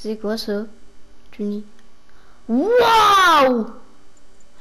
C'est quoi ça? Tu dis. Waouh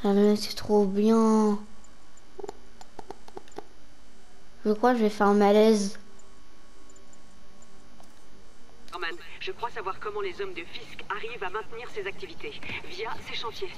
Ah mais c'est trop bien. Je crois que je vais faire un malaise. Norman, je crois savoir comment les hommes de Fisk arrivent à maintenir ces activités via ces chantiers.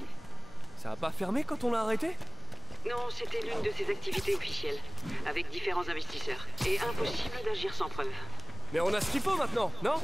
Ça a pas fermé quand on l'a arrêté? Non, c'était l'une de ces activités officielles, avec différents investisseurs. Et impossible d'agir sans preuve. Mais on a ce qu'il faut maintenant, non?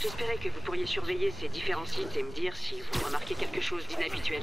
J'espérais que vous pourriez surveiller ces différents sites et me dire si vous remarquez quelque chose d'inhabituel.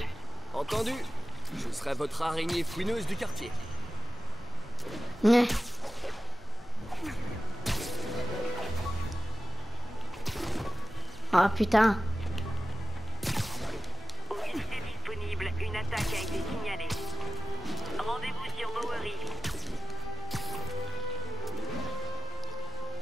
Entendu Je serai votre araignée fouineuse du quartier. Ouais. Ah putain. Officier disponible, une attaque a été signalée. Rendez-vous sur Bowery.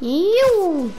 You.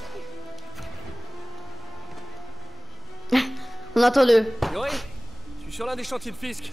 Entend le. Yori Je suis sur l'un des chantiers de Fisk.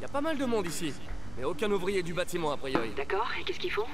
Y a pas mal de monde ici. Mais aucun ouvrier du bâtiment, a priori. D'accord Et qu'est-ce qu'ils font?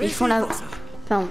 Ils font la. Enfin,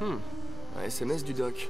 Hmm. Un SMS du doc.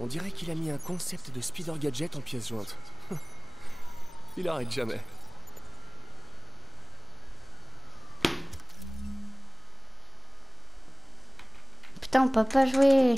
On dirait qu'il a mis un concept de speeder gadget en pièce jointe. Il arrête jamais. putain, on peut pas jouer.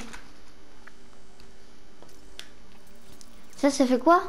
Ça, ça fait quoi?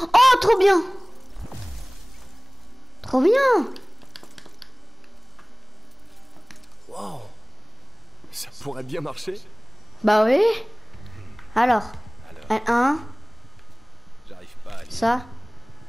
Oh, trop bien Trop bien Wow Ça pourrait bien marcher. Bah oui. Alors, un, un, J'arrive pas à lire. ça.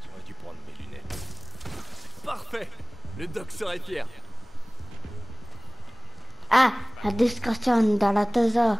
J'aurais dû prendre mes lunettes. Parfait Le doc serait fier. Ah, la discussion dans la taza.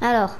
Alors.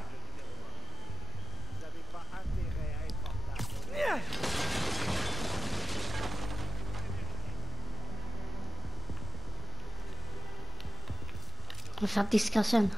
On va faire discussion.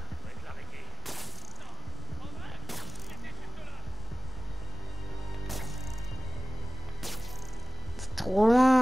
C'est trop loin.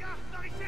Gars, par ici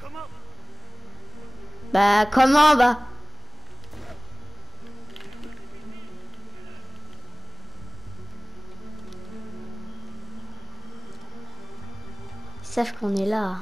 Comment Bah, comment, bah? Savent qu'on est là.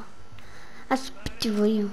Ah, ce petit voyou.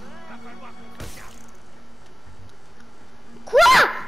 Quoi?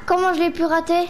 Comment je l'ai pu rater?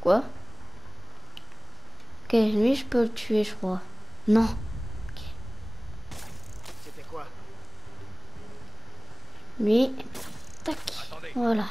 Quoi? Ok, lui, je peux le tuer, je crois. Non. C'était quoi? Lui. Tac. Voilà.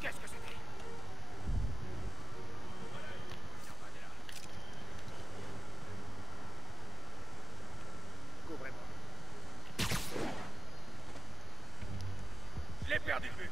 Qu'est-ce que c'était Couvrez-moi. Vue.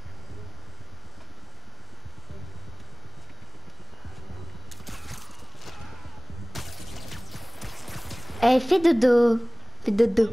Eh, fais dodo. Fais dodo.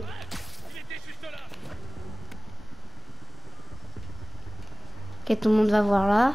Ok, tout le monde va voir là.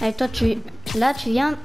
Allez, toi, tu... Là, tu viens...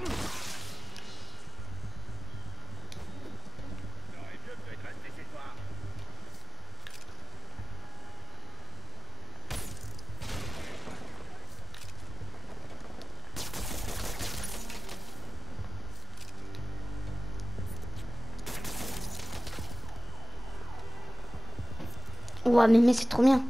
Ouah, mais, mais c'est trop bien.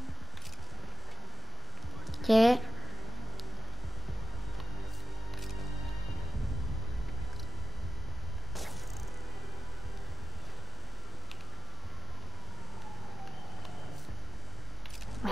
Ok.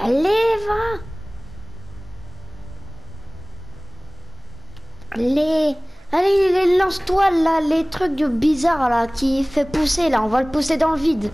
Allez, va Allez Allez, lance-toi là, les trucs de bizarre là, qui fait pousser là, on va le pousser dans le vide.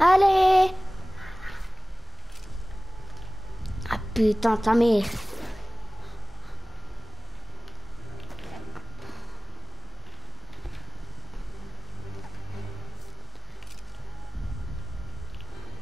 Allez Ah putain, ta mère.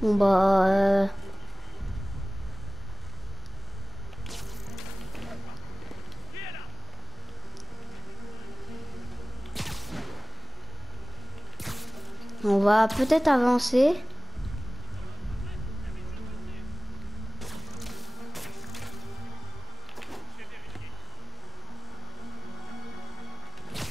Bon bah... euh, On va peut-être avancer.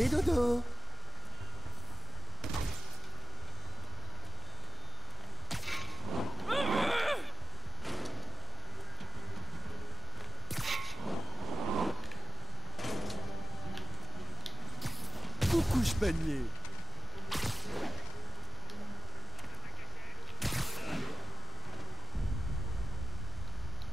C'est dodo.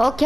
Ok.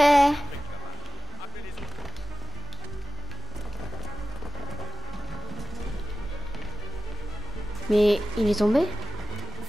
Mais il est tombé?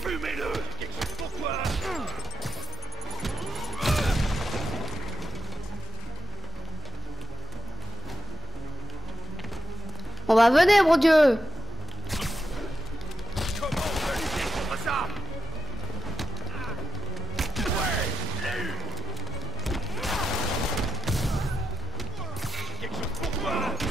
Fumez-le On va venir, mon Dieu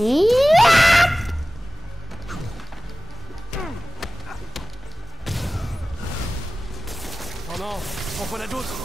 Oh non, en voilà d'autres.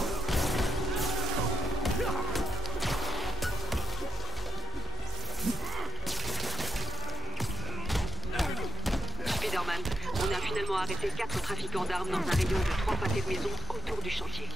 Spider-Man, on a finalement arrêté quatre trafiquants d'armes dans un rayon de trois pâtés de maison autour du chantier.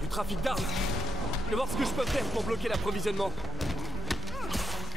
Du trafic d'armes. Je vais voir ce que je peux faire pour bloquer l'approvisionnement.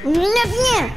Viens, viens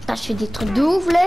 Putain, je fais des trucs de ouf, là.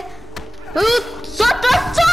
Euh, Saute, saute, saute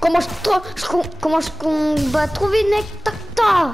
Comment je, tro- je com- comment je combat trouver Nectacta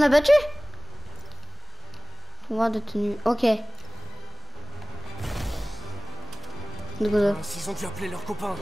On a battu? Pouvoir de tenue. Ok. Euh, S'ils ont dû appeler leurs copains.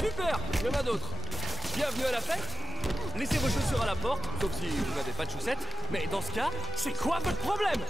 Super Il y en a d'autres. Bienvenue à la fête Laissez vos chaussures à la porte, sauf si vous n'avez pas de chaussettes. Mais dans ce cas, c'est quoi votre problème?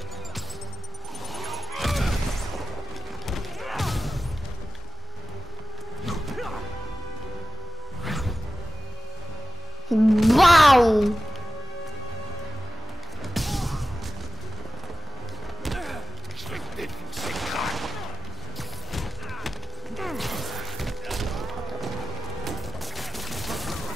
Waouh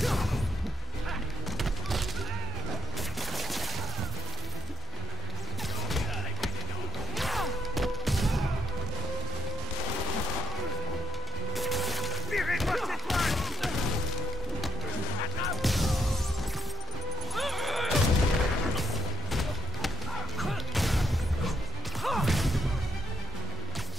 Come on.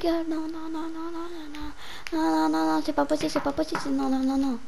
Gars, non, non, non, non, non, non, non, non, non, non, c'est pas possible, c'est pas possible, non, non, non, non.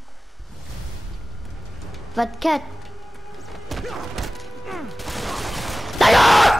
24. Ta gueule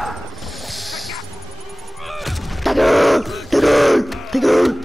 Ta gueule Ta gueule Ta gueule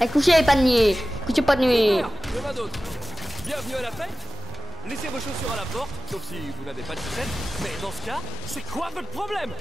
Eh, couchez, pas de nuit Couchez pas de nuit. Bienvenue à la fête. Laissez vos chaussures à la porte, sauf si vous n'avez pas de chaussettes. Mais dans ce cas, c'est quoi votre problème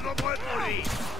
trop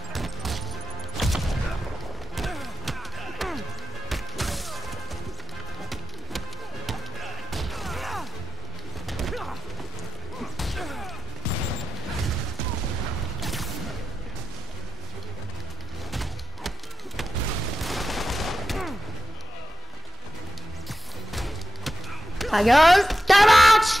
Ta gueule Ta marche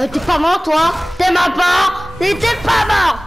mais t'es pas mort toi? T'es mort pas Mais t'es pas mort!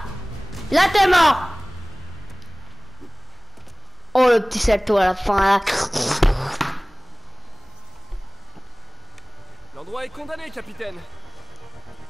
Là t'es mort! Oh le petit salto à la fin. Est condamné, capitaine.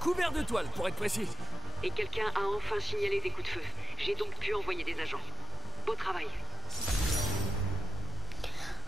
Couvert de toile, pour être précis. Et quelqu'un a enfin signalé des coups de feu. J'ai donc pu envoyer des agents. Beau travail.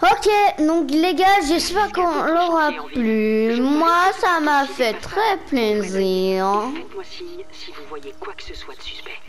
Ok, donc les gars, j'espère qu'on l'aura plu. Moi, ça m'a fait très plaisir. Faites-moi signe si vous voyez quoi que ce soit de suspect.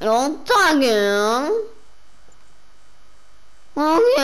Longtemps, hein Ok.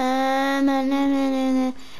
Euh.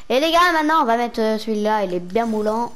Et les gars, maintenant, on va mettre euh, celui-là, il est bien moulant.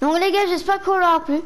Donc les gars, j'espère qu'on l'aura plu.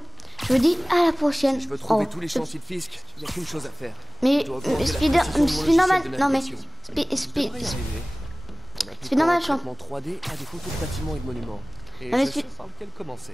Je vous dis à la prochaine. Je veux trouver Oh, tous les chantiers de Fisk. Il n'y a qu'une chose à faire. Mais, la Spider, Spiderman, non mais, navigation. Spi- Spi- Je arriver. En appliquant Spiderman, un je- traitement 3D à des photos de bâtiments et de monuments. Et Ah, mais je commencer.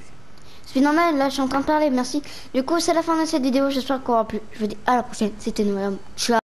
Spiderman, là, je suis en train de parler, merci. Du coup, c'est la fin de cette vidéo, j'espère qu'on aura plu. Je vous dis à la prochaine, c'était madame. Ciao